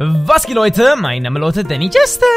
Was geht Leute? Mein Name lautet Danny Justin.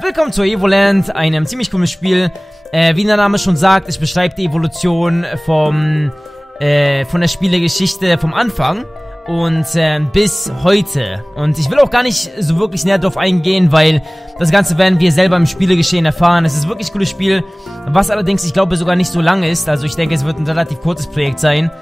Willkommen zu Evoland, einem ziemlich coolen Spiel. Äh, wie der Name schon sagt, es beschreibt die Evolution vom, äh, von der Spielegeschichte vom Anfang und äh, bis heute. Und ich will auch gar nicht so wirklich näher drauf eingehen, weil das Ganze werden wir selber im Spielegeschehen erfahren. Es ist wirklich ein cooles Spiel, was allerdings, ich glaube, sogar nicht so lang ist. Also ich denke, es wird ein relativ kurzes Projekt sein.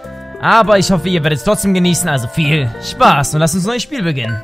Aber ich hoffe, ihr werdet es trotzdem genießen. Also viel Spaß und lasst uns ein neues Spiel beginnen.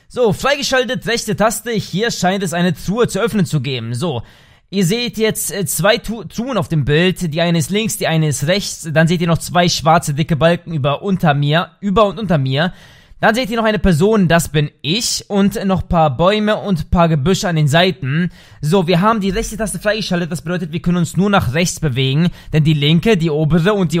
So, freigeschaltet, rechte Taste. Hier scheint es eine Truhe zu öffnen zu geben. So, ihr seht jetzt äh, zwei Truhen auf dem Bild. Die eine ist links, die eine ist rechts. Dann seht ihr noch zwei schwarze, dicke Balken über unter mir, über und unter mir. Dann seht ihr noch eine Person, das bin ich, und noch paar Bäume und paar Gebüsche an den Seiten. So, wir haben die rechte Taste freigeschaltet, das bedeutet, wir können uns nur nach rechts bewegen, denn die linke, die obere und die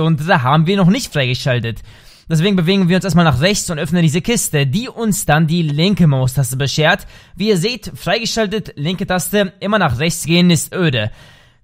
untere haben wir noch nicht freigeschaltet. Deswegen bewegen wir uns erstmal nach rechts und öffnen diese Kiste, die uns dann die linke Maustaste beschert. Wie ihr seht, freigeschaltet, linke Taste, immer nach rechts gehen ist öde.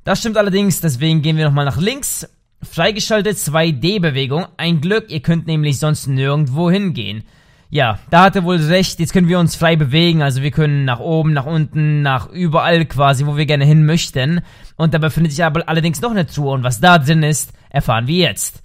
Das stimmt allerdings, deswegen gehen wir nochmal nach links. Freigeschaltet 2D-Bewegung. Ein Glück, ihr könnt nämlich sonst nirgendwo hingehen. Ja, da hat er wohl recht, jetzt können wir uns frei bewegen, also wir können nach oben, nach unten, nach überall quasi, wo wir gerne hin möchten. Und da befindet sich aber allerdings noch eine Truhe und was da drin ist, erfahren wir jetzt.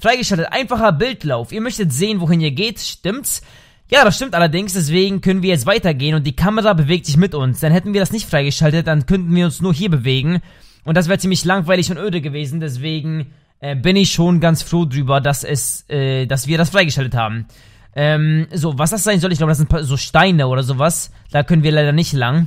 Freigeschaltet, einfacher Bildlauf. Ihr möchtet sehen, wohin ihr geht, stimmt's? Ja, das stimmt allerdings, deswegen können wir jetzt weitergehen und die Kamera bewegt sich mit uns. Dann hätten wir das nicht freigeschaltet, dann könnten wir uns nur hier bewegen. Und das wäre ziemlich langweilig und öde gewesen, deswegen äh, bin ich schon ganz froh drüber, dass es, äh, dass wir das freigeschaltet haben. Ähm, so, was das sein soll, ich glaube, das sind so Steine oder sowas. Da können wir leider nicht lang.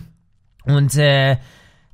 Und, äh,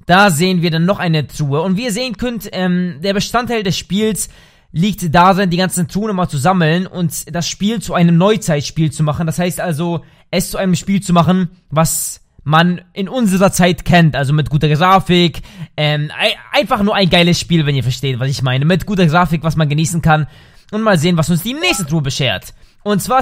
da sehen wir dann noch eine Truhe. Und wie ihr sehen könnt, ähm, der Bestandteil des Spiels liegt darin, die ganzen Truhen immer zu sammeln und das Spiel zu einem Neuzeitspiel zu machen. Das heißt also, es zu einem Spiel zu machen, was man in unserer Zeit kennt, also mit guter Grafik, ähm, einfach nur ein geiles Spiel, wenn ihr versteht, was ich meine, mit guter Grafik, was man genießen kann und mal sehen, was uns die nächste Truhe beschert. Und zwar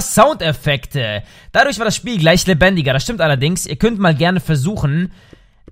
Soundeffekte. Dadurch war das Spiel gleich lebendiger, das stimmt allerdings, ihr könnt mal gerne versuchen,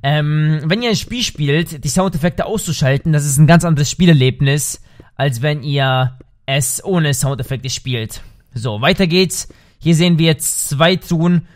ähm, wenn ihr ein Spiel spielt, die Soundeffekte auszuschalten, das ist ein ganz anderes Spielerlebnis, als wenn ihr es ohne Soundeffekte spielt. So, weiter geht's. Hier sehen wir jetzt zwei Truhen.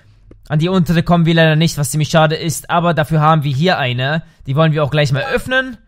An die untere kommen wir leider nicht, was ziemlich schade ist, aber dafür haben wir hier eine. Die wollen wir auch gleich mal öffnen.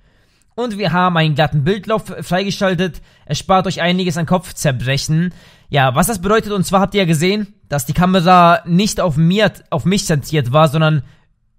Und wir haben einen glatten Bildlauf freigeschaltet. Es spart euch einiges an Kopfzerbrechen. Ja, was das bedeutet, und zwar habt ihr ja gesehen, dass die Kamera nicht auf mir, auf mich zentriert war, sondern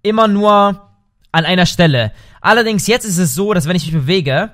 immer nur an einer Stelle. Allerdings jetzt ist es so, dass wenn ich mich bewege,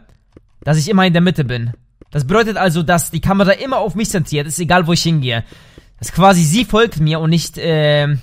dass ich immer in der Mitte bin. Das bedeutet also, dass die Kamera immer auf mich zentriert ist, egal wo ich hingehe. Das ist quasi, sie folgt mir und nicht, äh,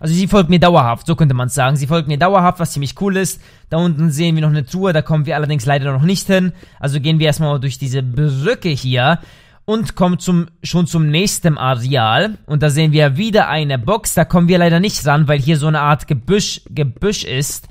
also sie folgt mir dauerhaft, so könnte man sagen. Sie folgt mir dauerhaft, was ziemlich cool ist. Da unten sehen wir noch eine Tour, da kommen wir allerdings leider noch nicht hin. Also gehen wir erstmal durch diese Brücke hier und kommen zum, schon zum nächsten Areal. Und da sehen wir wieder eine Box, da kommen wir leider nicht ran, weil hier so eine Art Gebüsch, Gebüsch ist.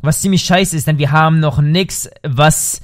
Was ziemlich scheiße ist, denn wir haben noch nichts, was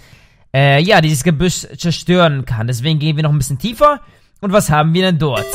äh, ja, dieses Gebüsch zerstören kann. Deswegen gehen wir noch ein bisschen tiefer. Und was haben wir denn dort?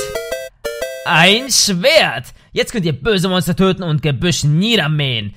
Ein Schwert! Jetzt könnt ihr böse Monster töten und Gebüsch niedermähen.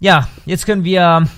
Ja, jetzt können wir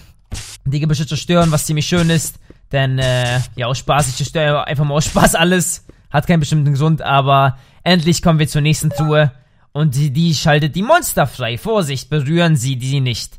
die Gebüsche zerstören, was ziemlich schön ist. Denn, äh, ja, aus Spaß, ich zerstöre einfach mal aus Spaß alles. Hat keinen bestimmten Grund, aber endlich kommen wir zur nächsten Truhe. Und die, die schaltet die Monster frei. Vorsicht, berühren Sie die nicht.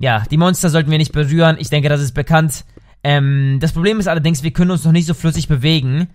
Ja, die Monster sollten wir nicht berühren. Ich denke, das ist bekannt. Ähm, das Problem ist allerdings, wir können uns noch nicht so flüssig bewegen.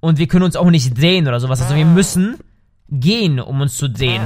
Und wir können uns auch nicht drehen oder sowas. Also wir müssen gehen, um uns zu drehen.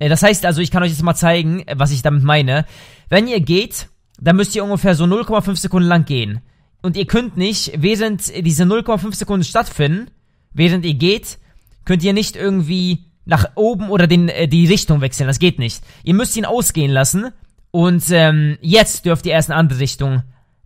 Äh, das heißt also, ich kann euch jetzt mal zeigen, äh, was ich damit meine. Wenn ihr geht, dann müsst ihr ungefähr so 0,5 Sekunden lang gehen. Und ihr könnt nicht, während diese 0,5 Sekunden stattfinden, während ihr geht, könnt ihr nicht irgendwie nach oben oder den, äh, die Richtung wechseln. Das geht nicht. Ihr müsst ihn ausgehen lassen. Und ähm, jetzt dürft ihr erst in eine andere Richtung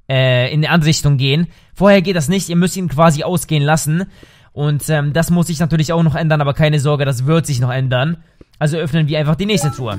äh, in eine andere Richtung gehen. Vorher geht das nicht, ihr müsst ihn quasi ausgehen lassen. Und ähm, das muss sich natürlich auch noch ändern, aber keine Sorge, das wird sich noch ändern. Also öffnen wir einfach die nächste Tour.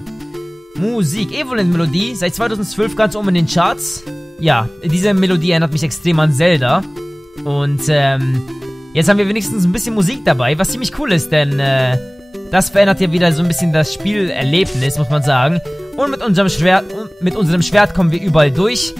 Musik, Evolent Melodie, seit 2012 ganz oben in den Charts. Ja, diese Melodie erinnert mich extrem an Zelda. Und ähm, jetzt haben wir wenigstens ein bisschen Musik dabei, was ziemlich cool ist, denn äh, das verändert ja wieder so ein bisschen das Spielerlebnis, muss man sagen. Und mit unserem Schwert, mit unserem Schwert kommen wir überall durch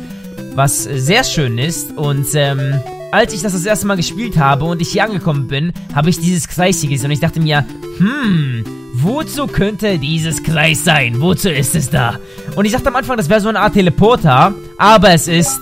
was sehr schön ist. Und ähm, als ich das das erste Mal gespielt habe und ich hier angekommen bin, habe ich dieses Kreis hier gesehen und ich dachte mir, hm, wozu könnte dieses Kreis sein? Wozu ist es da? Und ich dachte am Anfang, das wäre so eine Art Teleporter, aber es ist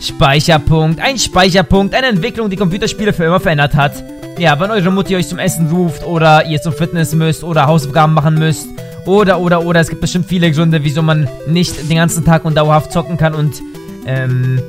Speicherpunkt. Ein Speicherpunkt, eine Entwicklung, die Computerspiele für immer verändert hat. Ja, wenn eure Mutti euch zum Essen ruft oder ihr zum Fitness müsst oder Hausaufgaben machen müsst oder, oder, oder, es gibt bestimmt viele Gründe, wieso man nicht den ganzen Tag und dauerhaft zocken kann und, ähm,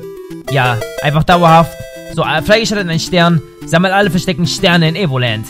ja, einfach dauerhaft. So, äh, freigeschaltet ein Stern, sammelt alle versteckten Sterne in Evoland.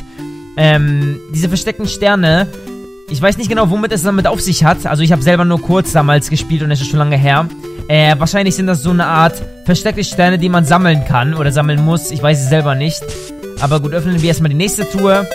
Ähm, diese versteckten Sterne, ich weiß nicht genau, womit es damit auf sich hat. Also ich habe selber nur kurz damals gespielt und es ist schon lange her. Äh, wahrscheinlich sind das so eine Art versteckte Sterne, die man sammeln kann oder sammeln muss. Ich weiß es selber nicht. Aber gut, öffnen wir erstmal die nächste Tour.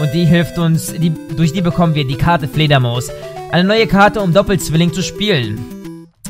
Und die hilft uns, die, durch die bekommen wir die Karte Fledermaus. Eine neue Karte, um Doppelzwilling zu spielen.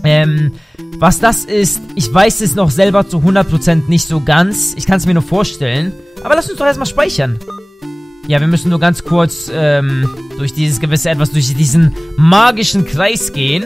Ähm, was das ist, ich weiß es noch selber zu 100% nicht so ganz. Ich kann es mir nur vorstellen. Aber lass uns doch erstmal speichern. Ja, wir müssen nur ganz kurz ähm, durch dieses gewisse Etwas, durch diesen magischen Kreis gehen.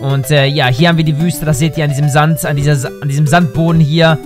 Und äh, ja, hier haben wir die Wüste, das seht ihr an diesem Sand, an, dieser, an diesem Sandboden hier.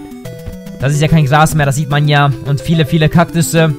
Das ist ja kein Gras mehr, das sieht man ja. Und viele, viele Kaktusse,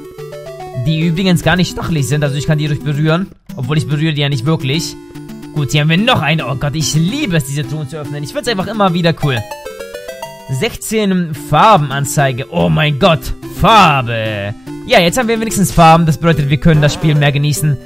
die übrigens gar nicht stachelig sind, also ich kann die durch berühren. Obwohl ich berühre die ja nicht wirklich. Gut, hier haben wir noch eine. Oh Gott, ich liebe es, diese Truhen zu öffnen. Ich finde es einfach immer wieder cool. 16 Farbenanzeige. Oh mein Gott, Farbe. Ja, jetzt haben wir wenigstens Farben. Das bedeutet, wir können das Spiel mehr genießen.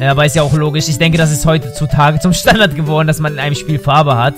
Aber ist ja auch logisch. Ich denke, das ist heutzutage zum Standard geworden, dass man in einem Spiel Farbe hat.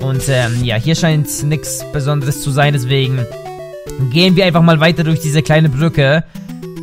Und ähm, ja, hier scheint nichts Besonderes zu sein, deswegen gehen wir einfach mal weiter durch diese kleine Brücke,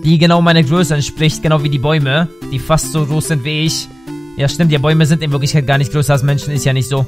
die genau meiner Größe entspricht, genau wie die Bäume, die fast so groß sind wie ich. Ja, stimmt, ja, Bäume sind in Wirklichkeit gar nicht größer als Menschen, ist ja nicht so.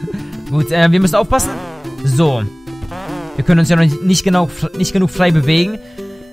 Gut, äh, wir müssen aufpassen. So. Wir können uns ja noch nicht, genau, nicht genug frei bewegen.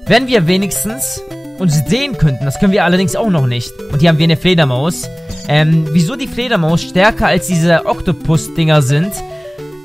Wenn wir wenigstens uns sehen könnten, das können wir allerdings auch noch nicht. Und hier haben wir eine Fledermaus. Ähm, wieso die Fledermaus stärker als diese Oktopus-Dinger sind?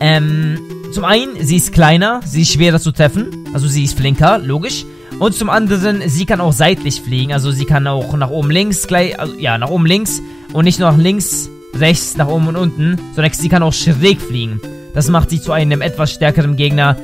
Ähm, zum einen, sie ist kleiner, sie ist schwerer zu treffen. Also sie ist flinker, logisch. Und zum anderen, sie kann auch seitlich fliegen. Also sie kann auch nach oben links, gleich, also, ja, nach oben links. Und nicht nur nach links, rechts, nach oben und unten. Sondern sie kann auch schräg fliegen. Das macht sie zu einem etwas stärkeren Gegner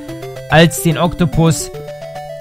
als den Oktopus.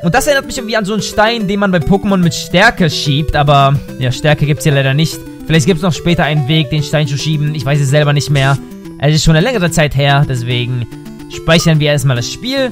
Und das erinnert mich irgendwie an so einen Stein, den man bei Pokémon mit Stärke schiebt. Aber, ja, Stärke gibt es hier leider nicht. Vielleicht gibt es noch später einen Weg, den Stein zu schieben. Ich weiß es selber nicht mehr. Es ist schon eine längere Zeit her, deswegen speichern wir erstmal das Spiel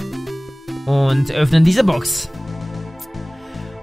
und öffnen diese Box.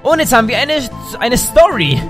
Und jetzt haben wir eine, eine Story.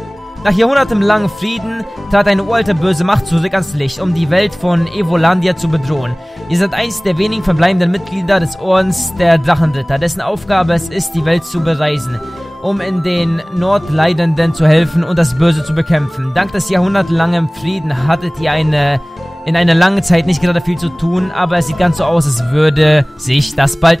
Nach jahrhundertelangen Frieden trat eine uralte böse Macht zurück ans Licht, um die Welt von Evolandia zu bedrohen. Ihr seid eines der wenigen verbleibenden Mitglieder des Ordens der Drachenritter, dessen Aufgabe es ist, die Welt zu bereisen um in den Nordleidenden zu helfen und das Böse zu bekämpfen. Dank des jahrhundertelangen Frieden hattet ihr eine in einer langen Zeit nicht gerade viel zu tun, aber es sieht ganz so aus, als würde sich das bald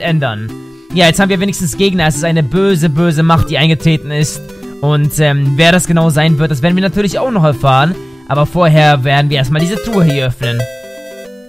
ändern. Ja, jetzt haben wir wenigstens Gegner. Es ist eine böse, böse Macht, die eingetreten ist. Und ähm, wer das genau sein wird, das werden wir natürlich auch noch erfahren. Aber vorher werden wir erstmal diese Truhe hier öffnen.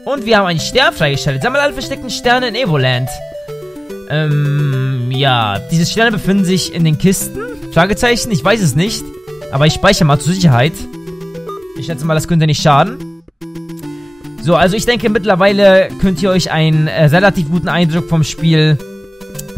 Und wir haben einen Stern freigeschaltet. Sammelt alle versteckten Sterne in Evoland. Ähm, ja. Diese Sterne befinden sich in den Kisten? Fragezeichen? Ich weiß es nicht. Aber ich speichere mal zur Sicherheit. Ich schätze mal, das könnte nicht schaden. So, also ich denke, mittlerweile könnt ihr euch einen äh, relativ guten Eindruck vom Spiel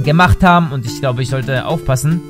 gemacht haben. Und ich glaube, ich sollte aufpassen.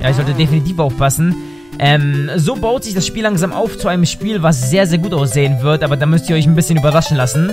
Ja, ich sollte definitiv aufpassen. Ähm, so baut sich das Spiel langsam auf zu einem Spiel, was sehr, sehr gut aussehen wird. Aber da müsst ihr euch ein bisschen überraschen lassen.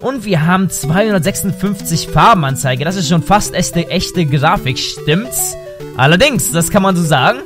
Und wir haben 256 Farbenanzeige. Das ist schon fast echte, echte Grafik, stimmt's? Allerdings, das kann man so sagen.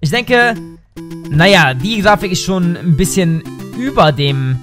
Ich denke, naja, die Grafik ist schon ein bisschen über dem,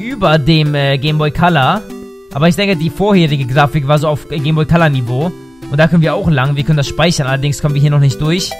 über dem äh, Game Boy Color. Aber ich denke, die vorherige Grafik war so auf Game Boy Color Niveau. Und da können wir auch lang. Wir können das speichern, allerdings kommen wir hier noch nicht durch.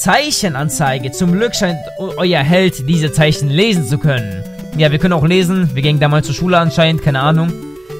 Zeichenanzeige. Zum Glück scheint euer Held diese Zeichen lesen zu können. Ja, wir können auch lesen. Wir gingen damals zur Schule anscheinend, keine Ahnung.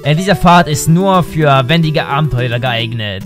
Äh, dieser Pfad ist nur für wendige Abenteurer geeignet.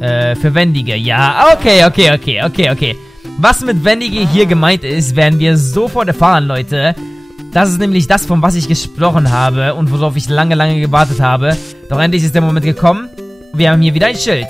Äh, für wendige, ja. Okay, okay, okay, okay, okay. Was mit wendige hier gemeint ist, werden wir sofort erfahren, Leute. Das ist nämlich das, von was ich gesprochen habe und worauf ich lange, lange gewartet habe. Doch endlich ist der Moment gekommen. Wir haben hier wieder ein Schild.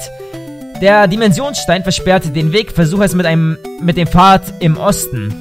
Der Dimensionsstein versperrt den Weg. Versuche es mit einem mit dem Pfad im Osten.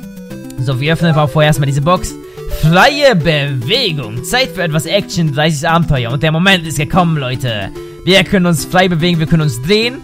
So, wir öffnen vorher erstmal diese Box. Freie Bewegung. Zeit für etwas Action, 30 Abenteuer. Und der Moment ist gekommen, Leute. Wir können uns frei bewegen, wir können uns drehen.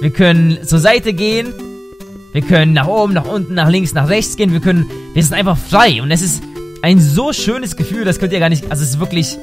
Wir können zur Seite gehen. Wir können nach oben, nach unten, nach links, nach rechts gehen. Wir können, wir sind einfach frei. Und es ist ein so schönes Gefühl, das könnt ihr gar nicht, also es ist wirklich,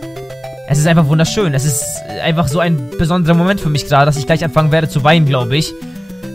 es ist einfach wunderschön. Es ist einfach so ein besonderer Moment für mich gerade, dass ich gleich anfangen werde zu weinen, glaube ich.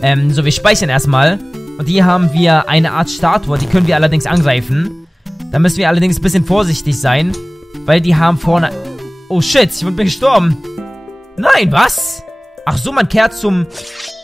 Ähm, so, wir speichern erstmal. Und hier haben wir eine Art Statue, die können wir allerdings angreifen. Da müssen wir allerdings ein bisschen vorsichtig sein, weil die haben vorne... Oh shit, ich bin gestorben. Nein, was? Ach so, man kehrt zum...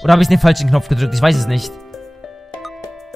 Oder habe ich den falschen Knopf gedrückt? Ich weiß es nicht.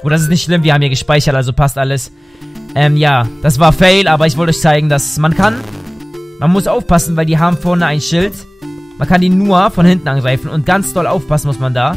Oh, das ist nicht schlimm, wir haben hier gespeichert, also passt alles. Ähm, ja, das war Fail, aber ich wollte euch zeigen, dass man kann. Man muss aufpassen, weil die haben vorne ein Schild. Man kann die nur von hinten angreifen und ganz doll aufpassen muss man da.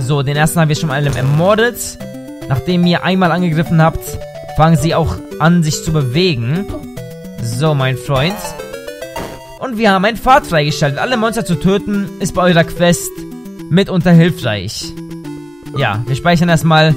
So, den ersten haben wir schon mal ermordet. Nachdem ihr einmal angegriffen habt, fangen sie auch an, sich zu bewegen. So, mein Freund. Und wir haben einen Pfad freigeschaltet. Alle Monster zu töten ist bei eurer Quest mitunter hilfreich. Ja, wir speichern erstmal.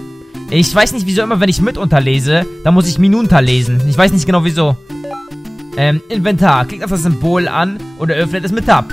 Ich weiß nicht, wieso immer, wenn ich mitunter lese, dann muss ich Minunter lesen. Ich weiß nicht genau, wieso. Ähm, Inventar. Klickt auf das Symbol an oder öffnet es mit Tab.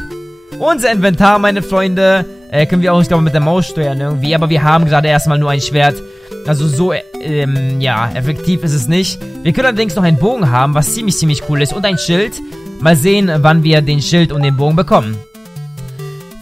Unser Inventar, meine Freunde, äh, können wir auch, ich glaube, mit der Maus steuern irgendwie. Aber wir haben gerade erstmal nur ein Schwert. Also so, ähm, ja, effektiv ist es nicht. Wir können allerdings noch einen Bogen haben, was ziemlich, ziemlich cool ist. Und ein Schild. Mal sehen, wann wir den Schild und den Bogen bekommen.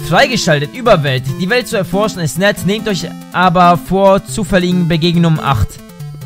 Freigeschaltet, Überwelt. Die Welt zu erforschen ist nett, nehmt euch aber vor zufälligen Begegnungen Acht.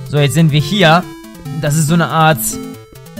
So, jetzt sind wir hier. Das ist so eine Art...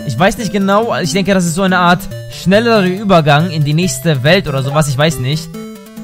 Ich weiß nicht genau, ich denke, das ist so eine Art schnellerer Übergang in die nächste Welt oder sowas, ich weiß nicht.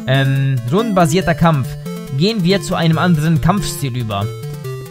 Ähm, rundenbasierter Kampf. Gehen wir zu einem anderen Kampfstil über.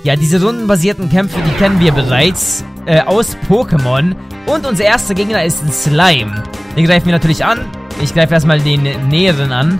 Ja, diese rundenbasierten Kämpfe, die kennen wir bereits äh, aus Pokémon. Und unser erster Gegner ist ein Slime. Den greifen wir natürlich an. Ich greife erstmal den näheren an.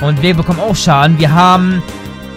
Und wir bekommen auch Schaden. Wir haben...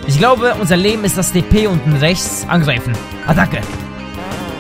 Ich glaube, unser Leben ist das DP unten rechts. Angreifen. Attacke.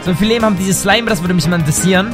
So viel Leben haben diese Slime, das würde mich mal interessieren.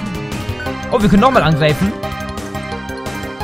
Oh, wir können nochmal angreifen.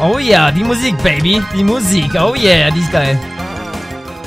Oh ja, die Musik, Baby. Die Musik. Oh yeah, die ist geil.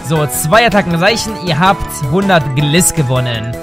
So, zwei Attacken reichen. Ihr habt 100 Gliss gewonnen.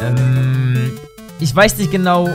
Ähm, ich weiß nicht genau,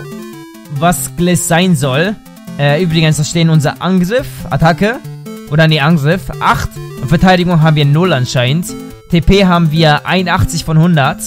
was Gliss sein soll. Äh, übrigens, da stehen unser Angriff, Attacke, oder nee, Angriff, 8. Und Verteidigung haben wir 0 anscheinend. TP haben wir 81 von 100.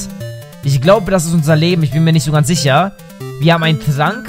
Ich glaube, das ist unser Leben, ich bin mir nicht so ganz sicher. Wir haben einen Trank.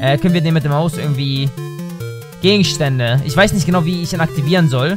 Äh, können wir den mit dem Haus irgendwie... Gegenstände. Ich weiß nicht genau, wie ich ihn aktivieren soll.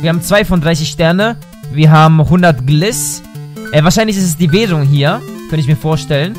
Wir haben 2 von 30 Sterne. Wir haben 100 Gliss. Äh, wahrscheinlich ist es die Währung hier. Könnte ich mir vorstellen.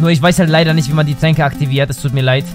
Nur ich weiß halt leider nicht, wie man die Tränke aktiviert. Es tut mir leid.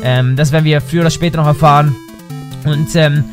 Ähm, das werden wir früher oder später noch erfahren. Und, ähm,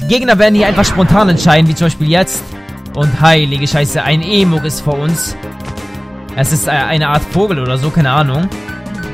die Gegner werden hier einfach spontan entscheiden, wie zum Beispiel jetzt. Und heilige Scheiße, ein Emok ist vor uns. Es ist äh, eine Art Vogel oder so, keine Ahnung.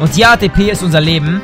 Und ja, TP ist unser Leben.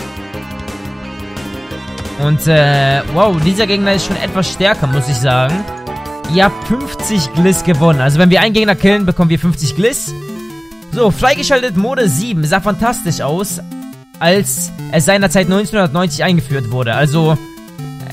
Und, äh, wow, dieser Gegner ist schon etwas stärker, muss ich sagen. Ihr habt 50 Gliss gewonnen. Also, wenn wir einen Gegner killen, bekommen wir 50 Gliss. So, freigeschaltet Mode 7. Sah fantastisch aus als es seinerzeit 1990 eingeführt wurde. Also,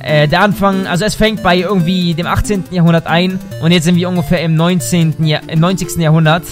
äh, der Anfang, also es fängt bei irgendwie dem 18. Jahrhundert ein und jetzt sind wir ungefähr im 19. Jahr, im 90. Jahrhundert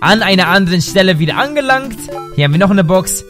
an einer anderen Stelle wieder angelangt. Hier haben wir noch eine Box.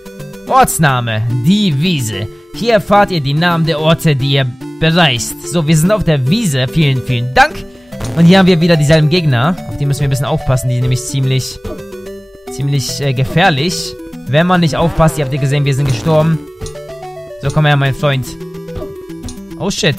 Ortsname, die Wiese. Hier erfahrt ihr die Namen der Orte, die ihr bereist. So, wir sind auf der Wiese. Vielen, vielen Dank. Und hier haben wir wieder dieselben Gegner. Auf die müssen wir ein bisschen aufpassen. Die sind nämlich ziemlich, ziemlich äh, gefährlich. Wenn man nicht aufpasst, ihr habt ja gesehen, wir sind gestorben. So, komm her, mein Freund. Oh, shit.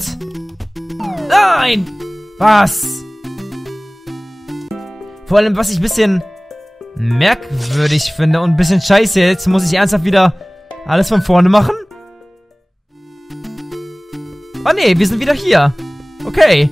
Nein! Was? Vor allem, was ich ein bisschen merkwürdig finde und ein bisschen scheiße jetzt, muss ich ernsthaft wieder alles von vorne machen? Oh nee, wir sind wieder hier. Okay.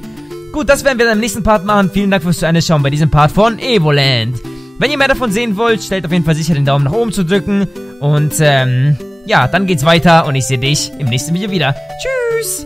Gut, das werden wir dann im nächsten Part machen. Vielen Dank fürs Zuschauen bei diesem Part von Evoland. Wenn ihr mehr davon sehen wollt, stellt auf jeden Fall sicher den Daumen nach oben zu drücken. Und ähm, ja, dann geht's weiter und ich sehe dich im nächsten Video wieder. Tschüss!